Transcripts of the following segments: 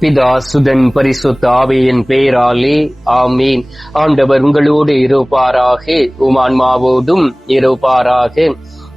பிதா சுதன் பரிசுத்த ஆவியின் பெயராலே ஆமீன். ஆண்டவர் உங்களோடு இருப்பாராக உமான்மாவோடும் இருப்பாராக.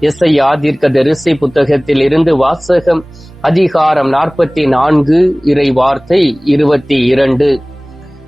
இசையா தீர்க்க தரிசி புத்தகத்தில் இருந்து வாசகம் அதிகாரம் நாற்பத்தி நான்கு இறை வார்த்தை இருபத்தி இரண்டு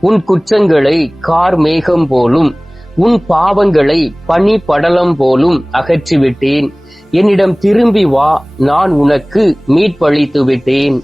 உன் குற்றங்களை கார் மேகம் போலும் உன் பாவங்களை பனி படலம் போலும் அகற்றிவிட்டேன். என்னிடம் திரும்பி வா நான் உனக்கு மீட்பளித்து விட்டேன்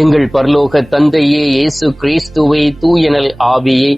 எங்கள் பரலோக தந்தையே இயேசு கிறிஸ்துவை தூயனல் ஆவியே.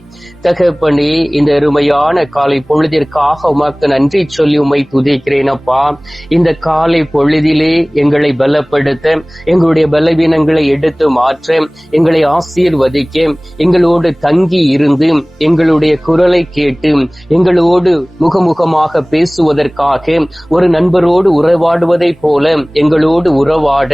தகப்பனே இந்த அருமையான காலை பொழுதிற்காக உமக்கு நன்றி சொல்லி உமை துதிக்கிறேன் அப்பா. இந்த காலை பொழுதிலே எங்களை பலப்படுத்த எங்களுடைய பலவீனங்களை எடுத்து மாற்ற எங்களை ஆசீர்வதிக்க எங்களோடு தங்கி இருந்து எங்களுடைய குரலை கேட்டு எங்களோடு முகமுகமாக பேசுவதற்காக ஒரு நண்பரோடு உறவாடுவதை போல எங்களோடு உறவாட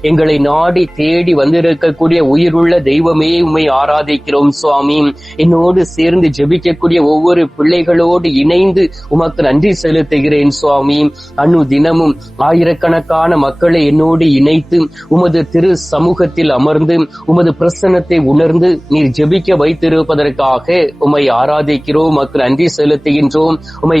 எங்களை நாடி தேடி வந்து வந்திருக்கக்கூடிய உயிருள்ள தெய்வமே உண்மை ஆராதிக்கிறோம் சுவாமி. என்னோடு சேர்ந்து ஜெபிக்கக்கூடிய ஒவ்வொரு பிள்ளைகளோடு இணைந்து உமக்கு நன்றி செலுத்துகிறேன் சுவாமி. அனு தினமும் ஆயிரக்கணக்கான மக்களை என்னோடு இணைத்து உமது திரு சமூகத்தில் அமர்ந்து உமது பிரசன்னத்தை உணர்ந்து நீர் ஜெபிக்க வைத்திருப்பதற்காக உமை ஆராதிக்கிறோம் உமக்கு நன்றி செலுத்துகின்றோம் உமை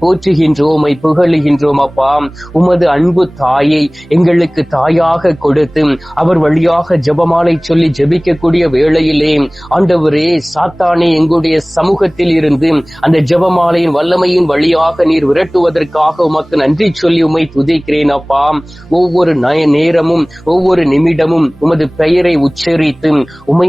போற்றுகின்றோம் உமை புகழுகின்றோம் அப்பா. உமது அன்பு தாயை எங்களுக்கு தாயாக கொடுத்து அவர் வழியாக ஜபம் நாமாலை சொல்லி ஜெபிக்கக்கூடிய வேளையிலே ஆண்டவரே சாத்தானே எங்களுடைய சமூகத்தில் இருந்து அந்த ஜெபமாலையின் வல்லமையின் வழியாக நீர் விரட்டுவதற்காக உமக்கு நன்றி சொல்லி உமை துதிக்கிறேன் அப்பா. ஒவ்வொரு நய- நேரமும் ஒவ்வொரு நிமிடமும் உமது பெயரை உச்சரித்து உமை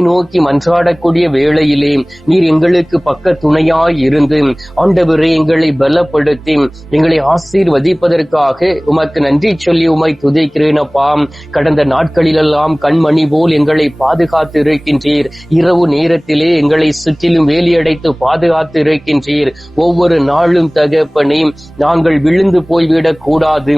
நோக்கி மன்றாடக்கூடிய வேளையிலே நீர் எங்களுக்கு பக்க துணையாய் இருந்து ஆண்டவரே எங்களை பலப்படுத்தி எங்களை ஆசீர்வதிப்பதற்காக உமக்கு நன்றி சொல்லி உமை துதிக்கிறேன் அப்பா. கடந்த நாட்களிலெல்லாம் கண்மணி போல் எங்களை பாதுகாத்து இருக்கின்றீர் இரவு நேரத்திலே எங்களை சுற்றிலும் வேலியடைத்து பாதுகாத்து இருக்கின்றீர் ஒவ்வொரு நாளும் தகப்பனே நாங்கள் விழுந்து போய்விடக் கூடாது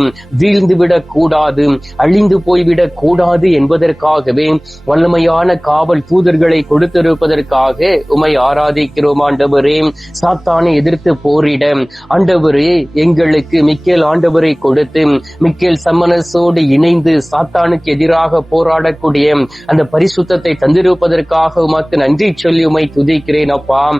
வீழ்ந்து விடக் கூடாது அழிந்து போய்விடக் கூடாது என்பதற்காகவே வல்லமையான காவல் தூதர்களை கொடுத்திருப்பதற்காக உமை ஆராதிக்கிறோம் ஆண்டவரே. சாத்தானை எதிர்த்து போரிட ஆண்டவரே எங்களுக்கு மிக்கேல் ஆண்டவரை கொடுத்து மிக்கேல் சம்மனசோடு இணைந்து சாத்தானுக்கு எதிராக போராடக்கூடிய அந்த பரிசுத்தத்தை தந்திருப்பதற்காக உமக்கு நன்றி சொல்லி உமை துதிக்கிறேன் அப்பா.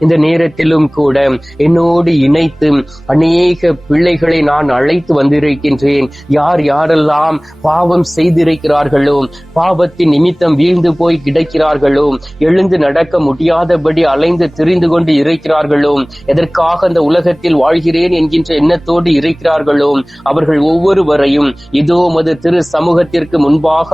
இந்த நேரத்திலும் கூட என்னோடு இணைத்து அநேக பிள்ளைகளை நான் அழைத்து வந்திருக்கின்றேன். யார் யாரெல்லாம் பாவம் செய்திருக்கிறார்களோ பாவத்தின் நிமித்தம் வீழ்ந்து போய் கிடக்கிறார்களோ எழுந்து நடக்க முடியாதபடி அலைந்து திரிந்து கொண்டு இருக்கிறார்களோ எதற்காக அந்த உலகத்தில் வாழ்கிறேன் என்கின்ற எண்ணத்தோடு இருக்கிறார்களோ அவர்கள் ஒவ்வொருவரையும் இதோ மது திரு சமூகத்திற்கு முன்பாக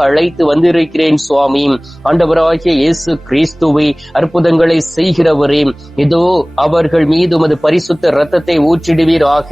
அழைத்து வந்திருக்கிறேன் சுவாமி. ஆண்டவராகிய இயேசு கிறிஸ்துவை அற்புதங்களை செய்கிறவரே இதோ அவர்கள் மீது உமது பரிசுத்த ரத்தத்தை ஊற்றிடுவீர் ஊற்றிடுவீராக.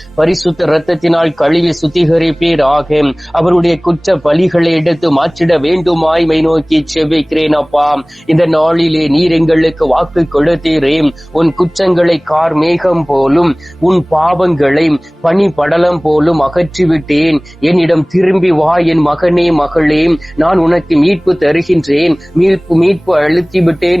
பரிசுத்த ரத்தத்தினால் கழுவி சுத்திகரிப்பீர் சுத்திகரிப்பீராக. அவருடைய குற்ற பலிகளை எடுத்து மாற்றிட வேண்டுமாய் மை நோக்கி செவ்விக்கிறேன் அப்பா. இந்த நாளிலே நீர் எங்களுக்கு வாக்கு கொடுத்தீரே. உன் குற்றங்களை கார் மேகம் போலும் உன் பாவங்களை பனி படலம் போலும் அகற்றிவிட்டேன். என்னிடம் திரும்பி வா என் மகனே மகளே. நான் உனக்கு மீட்பு தருகின்றேன். மீட்பு மீட்பு அழுத்தி விட்டேன்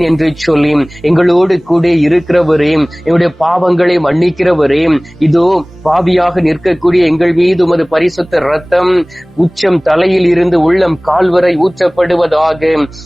என்று சொல்லி எங்களோடு கூட இருக்கிறவரே என்னுடைய பாவங்களை மன்னிக்கிறவரே இதோ பாவியாக நிற்கக்கூடிய எங்கள் மீது உமது பரிசுத்த ரத்தம் உச்சம் தலையில் இருந்து உள்ளம் கால்வரை ஊற்றப்படுவதாக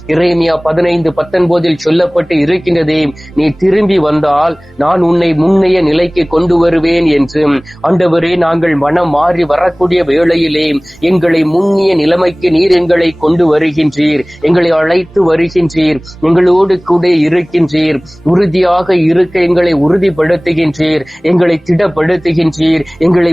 இறைமியா பதினைந்து பத்தொன்பதில் சொல்லப்பட்டு இருக்கின்றதே. நீ திரும்பி வந்தால் நான் உன்னை முன்னைய நிலைக்கு கொண்டு வருவேன் என்று. ஆண்டவரே நாங்கள் மனம் மாறி வரக்கூடிய வேளையிலே எங்களை முன்னிய நிலைமைக்கு நீர் எங்களை கொண்டு வருகின்றீர். இருக்கின்றீர். எங்களை அழைத்து வருகின்றீர். எங்களோடு கூட இருக்கின்றீர். உறுதியாக இருக்க எங்களை உறுதிப்படுத்துகின்றீர். எங்களை திடப்படுத்துகின்றீர். எங்களை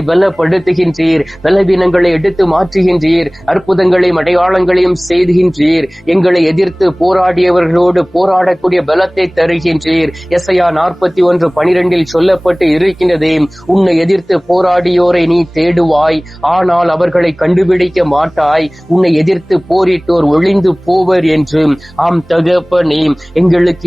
பலப்படுத்துகின்றீர். பலவீனங்களை எடுத்து மாற்றுகின்றீர். அற்புதங்களையும் அடையாளங்களையும் செய்துகின்றீர். எங்களை எதிர்த்து போராடியவர்களோடு போராடக்கூடிய பலத்தை தருகின்றீர். எஸ்ஐயா நாற்பத்தி ஒன்று பனிரெண்டில் சொல்லப்பட்டு இருக்கின்றதே உன்னை எதிர்த்து போராடியோரை நீ தேடுவாய். ஆனால் அவர்களை கண்டுபிடிக்க மாட்டாய். உன்னை எதிர்த்து போரிட்டோர் ஒளிந்து கடந்து போவர் என்று. ஆம் தகப்பனே எங்களுக்கு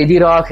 எதிராக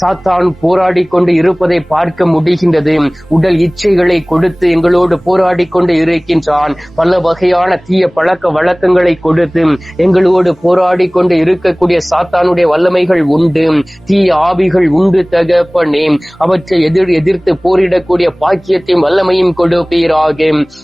சாத்தான் போராடி கொண்டு இருப்பதை பார்க்க முடிகின்றது. உடல் இச்சைகளை கொடுத்து எங்களோடு போராடி கொண்டு இருக்கின்றான். பல வகையான தீய பழக்க வழக்கங்களை கொடுத்து எங்களோடு போராடி கொண்டு இருக்கக்கூடிய சாத்தானுடைய வல்லமைகள் உண்டு. தீய ஆவிகள் உண்டு தகப்பனே. அவற்றை எதிர் எதிர்த்து போரிடக்கூடிய பாக்கியத்தையும் வல்லமையும் கொடுப்பீராக.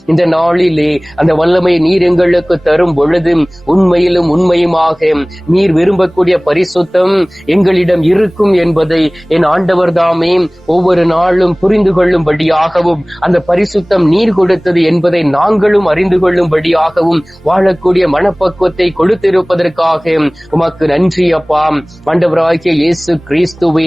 இந்த நாளிலே அந்த வல்லமை நீர் எங்களுக்கு தரும் பொழுது உண்மையிலும் உண்மையுமா உண்மையுமாக நீர் விரும்பக்கூடிய பரிசுத்தம் எங்களிடம் இருக்கும் என்பதை என் ஆண்டவர் தாமே ஒவ்வொரு நாளும் புரிந்து கொள்ளும்படியாகவும் அந்த பரிசுத்தம் நீர் கொடுத்தது என்பதை நாங்களும் அறிந்து கொள்ளும்படியாகவும் வாழக்கூடிய மனப்பக்குவத்தை கொடுத்திருப்பதற்காக உமக்கு நன்றி அப்பா. ஆண்டவராகிய இயேசு கிறிஸ்துவை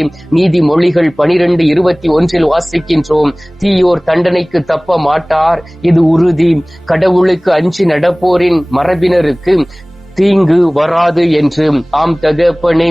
நீதி மொழிகள் பனிரெண்டு இருபத்தி ஒன்றில் வாசிக்கின்றோம். தீயோர் தண்டனைக்கு தப்ப மாட்டார். இது உறுதி. கடவுளுக்கு அஞ்சி நடப்போரின் மரபினருக்கு தீங்கு வராது என்று ஆம் தகப்பனே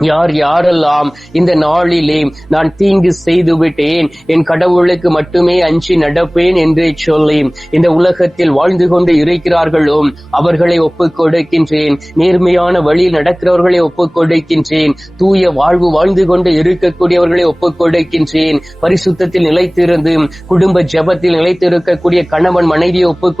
யார் யாரெல்லாம் இந்த நாளிலே நான் தீங்கு செய்து விட்டேன் என் கடவுளுக்கு மட்டுமே அஞ்சி நடப்பேன் என்று சொல்லி இந்த உலகத்தில் வாழ்ந்து கொண்டு இருக்கிறார்களோ அவர்களை ஒப்புக் கொடுக்கின்றேன். நேர்மையான வழியில் நடக்கிறவர்களை ஒப்புக் கொடுக்கின்றேன். தூய வாழ்வு வாழ்ந்து கொண்டு இருக்கக்கூடியவர்களை ஒப்புக் கொடுக்கின்றேன். பரிசுத்தத்தில் நிலைத்திருந்து குடும்ப ஜபத்தில் நிலைத்திருக்கக்கூடிய கணவன் மனைவியை ஒப்புக்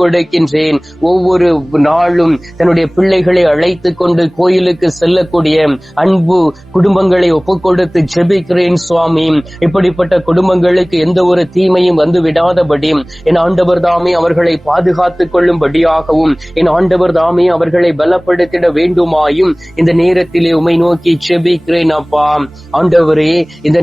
கொடுக்கின்றேன். ஒவ்வொரு நாளும் தன்னுடைய பிள்ளைகளை அழைத்துக் கொண்டு கோயிலுக்கு செல்லக்கூடிய அன்பு குடும்பங்களை ஒப்புக்கொடுத்து ஜெபிக்கிறேன் சுவாமி. இப்படிப்பட்ட குடும்பங்களுக்கு எந்த ஒரு தீமையும் வந்து விடாதபடி என் ஆண்டவர் தாமே அவர்களை பாதுகாத்துக் கொள்ளும்படியாகவும் என் ஆண்டவர் தாமே அவர்களை பலப்படுத்திட வேண்டுமாயும் இந்த நேரத்திலே உமை நோக்கி ஜெபிக்கிறேன் அப்பா. ஆண்டவரே இந்த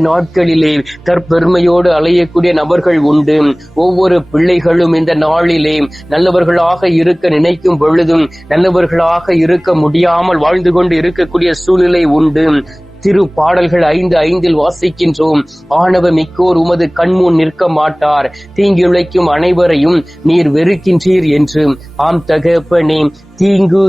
நாட்களிலே தற்பெருமையோடு அலையக்கூடிய நபர்கள் உண்டு. ஒவ்வொரு பிள்ளைகளும் இந்த நாளிலே நல்லவர்களாக இருக்க நினைக்கும் பொழுதும் நல்லவர்களாக இருக்க முடியாமல் வாழ்ந்து கொண்டு இருக்கக்கூடிய சூழ்நிலை உண்டு. திரு பாடல்கள் ஐந்து ஐந்தில் வாசிக்கின்றோம். ஆணவ மிக்கோர் உமது கண்முன் நிற்க மாட்டார். தீங்கிழைக்கும் அனைவரையும் நீர் வெறுக்கின்றீர் என்று. ஆம் தகப்பனே தீங்கு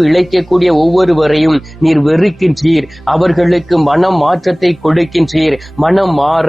இழைக்கக்கூடிய ஒவ்வொருவரையும் நீர் வெறுக்கின்றீர். அவர்களுக்கு மனம் மாற்றத்தை கொடுக்கின்றீர். மனம் மாற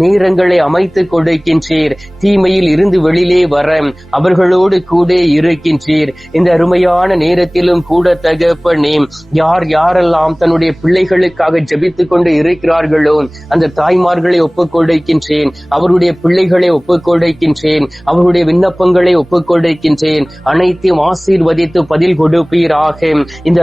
நேரங்களை அமைத்து கொடுக்கின்றீர். தீமையில் இருந்து வெளியிலே வர அவர்களோடு கூட இருக்கின்றீர். இந்த அருமையான நேரத்திலும் கூட தகப்பனே யார் யாரெல்லாம் தன்னுடைய பிள்ளைகளுக்காக ஜெபித்துக் கொண்டு இருக்கிறார்களோ அந்த தாய்மார்களை ஒப்புக் கொடுக்கின்றேன். அவருடைய பிள்ளைகளை ஒப்புக் கொடுக்கின்றேன். அவருடைய விண்ணப்பங்களை ஒப்புக் கொடுக்கின்றேன். அனைத்தையும் ஆசீர்வதித்து பதில் கொடு கொடுப்பீராக இந்த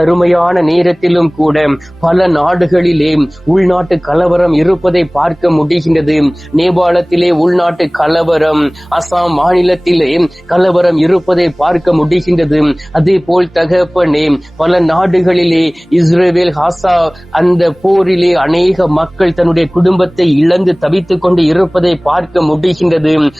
அருமையான நேரத்திலும் கூட பல நாடுகளிலே உள்நாட்டு கலவரம் இருப்பதை பார்க்க முடிகின்றது. நேபாளத்திலே உள்நாட்டு கலவரம் அசாம் மாநிலத்திலே கலவரம் இருப்பதை பார்க்க முடிகின்றது. அதே போல் தகப்பனே பல நாடுகளிலே இஸ்ரேல் ஹாசா அந்த போரிலே அநேக மக்கள் தன்னுடைய குடும்பத்தை இழந்து தவித்துக் கொண்டு இருப்பதை பார்க்க முடிகின்றது.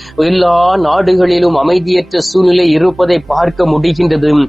எல்லா நாடுகளிலும் அமைதியற்ற சூழ்நிலை இருப்பதை பார்க்க முடிகின்றது.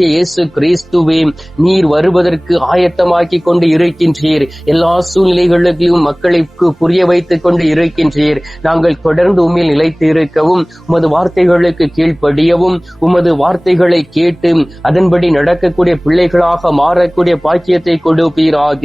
ஆண்டவராகிய இயேசு கிறிஸ்துவே நீர் வருவதற்கு ஆயத்தமாக்கி கொண்டு இருக்கின்றீர். எல்லா சூழ்நிலைகளிலும் மக்களுக்கு புரிய வைத்துக் கொண்டு இருக்கின்றீர். நாங்கள் தொடர்ந்து உண்மையில் நிலைத்து இருக்கவும் உமது வார்த்தைகளுக்கு கீழ்ப்படியவும் உமது வார்த்தைகளை கேட்டு அதன்படி நடக்கக்கூடிய பிள்ளைகளாக மாறக்கூடிய பாக்கியத்தை கொடுப்பீராக.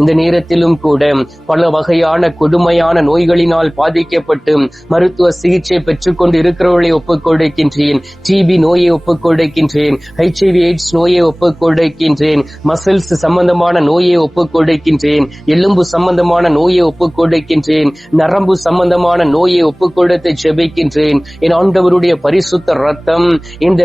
இந்த நேரத்திலும் கூட பல வகையான கொடுமையான நோய்களினால் பாதிக்கப்பட்டு மருத்துவ சிகிச்சை பெற்றுக் கொண்டு இருக்கிறவர்களை ஒப்புக் கொடுக்கின்றேன் டிபி நோயை ஒப்புக் கொடுக்கின்றேன் ஹெச்ஐவி ஹெச்ஐவி எய்ட்ஸ் நோயை ஒப்புக் கொடுக்கின்றேன் மசில்ஸ் சம்பந்தமான நோயை ஒப்புக் கொடுக்கின்றேன் எலும்பு சம்பந்தமான நோயை ஒப்புக் கொடுக்கின்றேன் நரம்பு சம்பந்தமான நோயை ஒப்புக் கொடுத்து ஜெபிக்கின்றேன். என் ஆண்டவருடைய பரிசுத்த ரத்தம் இந்த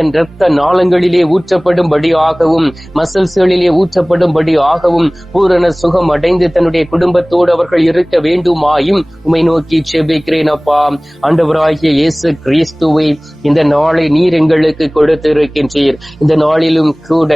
இரத்த நாளங்களிலே ஊற்றப்படும்படியாகவும் மசில்ஸ்களிலே ஊற்றப்படும்படியாகவும் பூரண சுகம் அடைந்து தன்னுடைய குடும்பத்தோடு அவர்கள் இருக்க வேண்டுமாயும் உமை நோக்கி ஜெபிக்கிறேன் அப்பா. ஆண்டவராகிய இயேசு கிறிஸ்துவை இந்த நாளை நீர் எங்களுக்கு கொடுத்திருக்கின்றீர். இந்த நாள் நாளிலும் கூட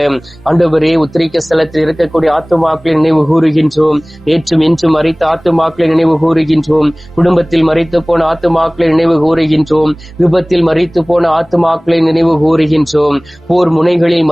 ஆண்டவரே உத்திரிக்க ஸ்தலத்தில் இருக்கக்கூடிய ஆத்துமாக்களை நினைவு கூறுகின்றோம். நேற்றும் இன்றும் மறைத்த ஆத்துமாக்களை நினைவு கூறுகின்றோம். குடும்பத்தில் மறைத்து போன ஆத்துமாக்களை நினைவு கூறுகின்றோம். விபத்தில் மறித்து போன ஆத்துமாக்களை நினைவு கூறுகின்றோம். போர் முனைகளில்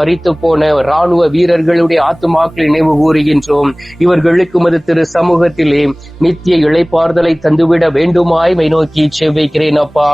மறித்து போன ராணுவ வீரர்களுடைய ஆத்துமாக்களை நினைவு கூறுகின்றோம். இவர்களுக்கு மது திரு சமூகத்திலே நித்திய இழைப்பார்தலை தந்துவிட வேண்டுமாய் மை நோக்கி செவ்வைக்கிறேன் அப்பா.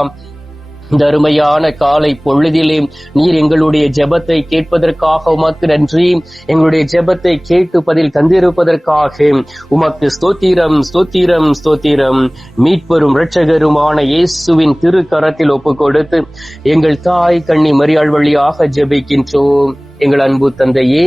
இந்த அருமையான காலை பொழுதிலே நீர் எங்களுடைய ஜெபத்தை கேட்பதற்காக உமக்கு நன்றி. எங்களுடைய ஜெபத்தை கேட்டு பதில் தந்திருப்பதற்காக உமக்கு ஸ்தோத்திரம் ஸ்தோத்திரம் ஸ்தோத்திரம். மீட்பெரும் இரட்சகருமான இயேசுவின் திருக்கரத்தில் ஒப்பு கொடுத்து எங்கள் தாய் கண்ணி மரியாள் வழியாக ஜெபிக்கின்றோம். எங்கள் அன்பு தந்தையே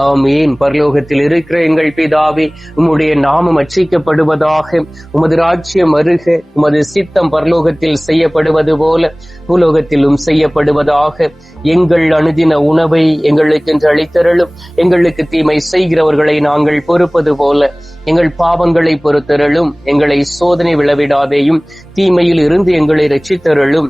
ஆமீன் பரலோகத்தில் இருக்கிற எங்கள் பிதாவே உம்முடைய நாமம் அச்சிக்கப்படுவதாக உமது ராஜ்யம் அருக உமது சித்தம் பரலோகத்தில் செய்யப்படுவது போல பூலோகத்திலும் செய்யப்படுவதாக எங்கள் அணுதின உணவை எங்களுக்கு என்று அளித்தருளும் எங்களுக்கு தீமை செய்கிறவர்களை நாங்கள் பொறுப்பது போல எங்கள் பாவங்களை பொறுத்தருளும் எங்களை சோதனை விளவிடாதேயும் தீமையில் இருந்து எங்களை ரட்சித்தருளும்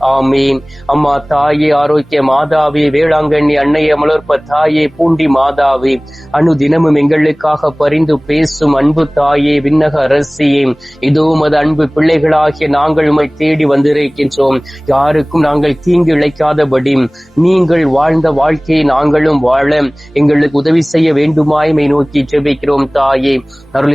ஆமீன். அம்மா தாயே ஆரோக்கிய மாதாவே வேளாங்கண்ணி அன்னைய மலர்ப்ப தாயே பூண்டி மாதாவே அணு தினமும் எங்களுக்காக பரிந்து பேசும் அன்பு தாயே விண்ணக அரசியே. இதோ அது அன்பு பிள்ளைகளாகிய நாங்கள் உமை தேடி வந்திருக்கின்றோம். யாருக்கும் நாங்கள் தீங்கு இழைக்காதபடி நீங்கள் வாழ்ந்த வாழ்க்கையை நாங்களும் வாழ எங்களுக்கு உதவி செய்ய வேண்டுமாய்மை நோக்கி ஜெபிக்கிறோம் தாயே. அருள்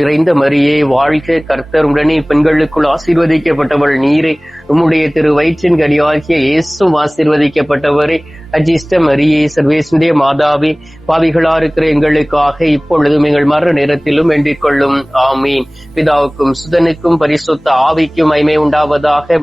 இறைந்த மரியே வாழ்க கர்த்தர் உடனே பெண்களுக்குள் ஆசீர்வதிக்கப்பட்டவள் நீரே. உம்முடைய திரு வயிற்றின் கடியாகிய இயேசும் ஆசீர்வதிக்கப்பட்டவரே. அஜிஷ்ட மரியே சர்வேசுடைய மாதாவே பாவிகளா இருக்கிற எங்களுக்காக இப்பொழுதும் எங்கள் மறு நேரத்திலும் வேண்டிக் கொள்ளும். ஆமீன். பிதாவுக்கும் சுதனுக்கும் பரிசுத்த ஆவிக்கும் மைமை உண்டாவதாக